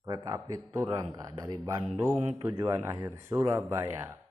kereta api Turangga dari Bandung tujuan akhir Surabaya.